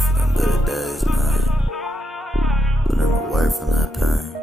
away them days, man. Put away from that pain.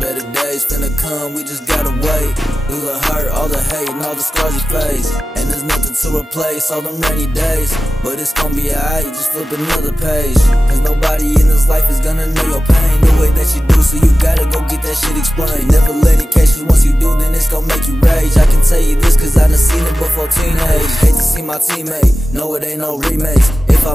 Better days finna come, we just gotta wait. Through the hurt, all the hate, and all the scars you face. And there's nothing to replace all them rainy days. But it's gonna be alright, just flip another page. Cause nobody in this life is gonna know your pain the way that you do, so you gotta go get that shit explained. Never let it catch you once you do, then gonna make you rage. I can tell you this cause I done seen it before teenage. Hate to see my teammate, no, it ain't no remakes. If I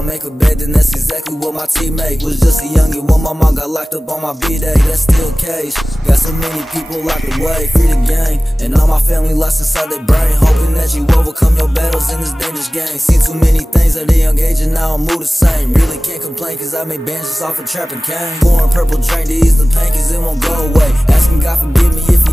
make a bet, then that's exactly what my teammate was just a youngin' when my mom got locked up on my B-day. That's still case. Got so many people locked away, free the gang, and all my family lost inside their brain. Hoping that you overcome your battles in this dangerous game. Seen too many things at a young age, and now I'm move the same. Really can't complain, cause I made bands just off of trapping cane. Pouring purple drink to ease the pain, cause it won't go away. Asking God he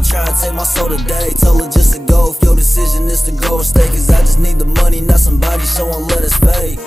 try to take my soul today. Told her just to go if your decision is to go or stay, cause I just need the money, not somebody showing let us fade.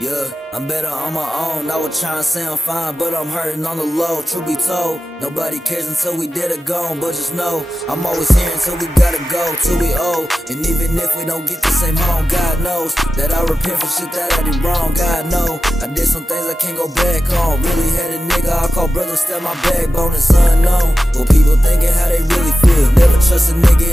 Yeah, I'm better on my own. I was trying to say I'm fine, but I'm hurting on the low. Truth be told, nobody cares until we dead or gone. But just know, I'm always here until we gotta go, till we old. And even if we don't get the same home, God knows that I repent for shit that I did wrong. God know I did some things I can't go back on. Really had a nigga I call brother, step my backbone, it's unknown. What people thinking how they really feel. Never trust a nigga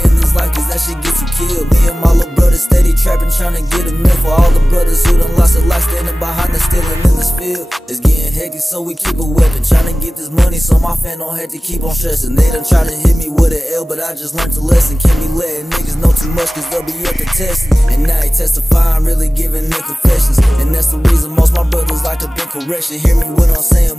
in this life, cause that shit gets you killed. Me and my little brother steady trapping, trying to get a meal for all the brothers who done lost their life standing behind us, stealing in this field. It's getting hectic, so we keep a weapon. Trying to get this money, so my fan don't have to keep on stressing. They done try to hit me with an L, but I just learned a lesson. Can't be letting niggas know too much, cause they'll be at the testing. And now they testifying, really giving their confessions. And that's the reason most my brothers like to bring correction. Hear me when I'm saying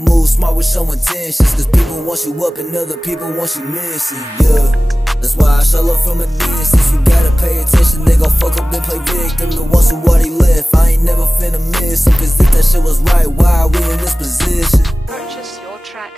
move smart with showing intentions. Cause people want you up and other people want you missing. Yeah. That's why I show love from a distance. You gotta pay attention. They gon'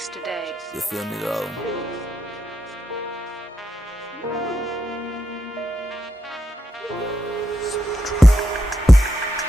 tracks today. You feel me though?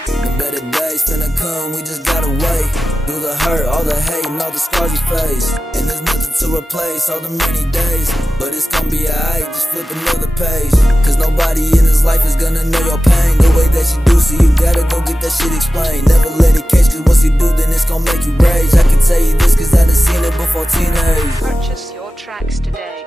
The better days finna come, we just gotta wait. Through the hurt, all the hate, and all the scars you face. And there's nothing to replace all the rainy days. But it's gonna be alright, just flip another page. Cause nobody in this life is gonna know your pain the way that do, so you gotta go get that shit explained. Never let it catch, cause once you do, then it's gonna make you rage. I can tell you this, cause I done seen it before teenage. Purchase your tracks today.